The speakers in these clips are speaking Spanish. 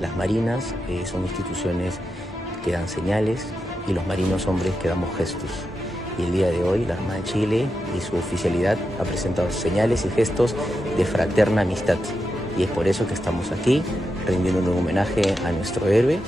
Las marinas eh, son instituciones que dan señales y los marinos hombres que damos gestos. Y el día de hoy la Armada de Chile y su oficialidad ha presentado señales y gestos de fraterna amistad. Y es por eso que estamos aquí rindiendo un homenaje a nuestro héroe,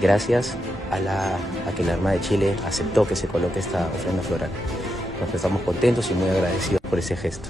gracias a, la, a que la Armada de Chile aceptó que se coloque esta ofrenda floral. Nos estamos contentos y muy agradecidos por ese gesto.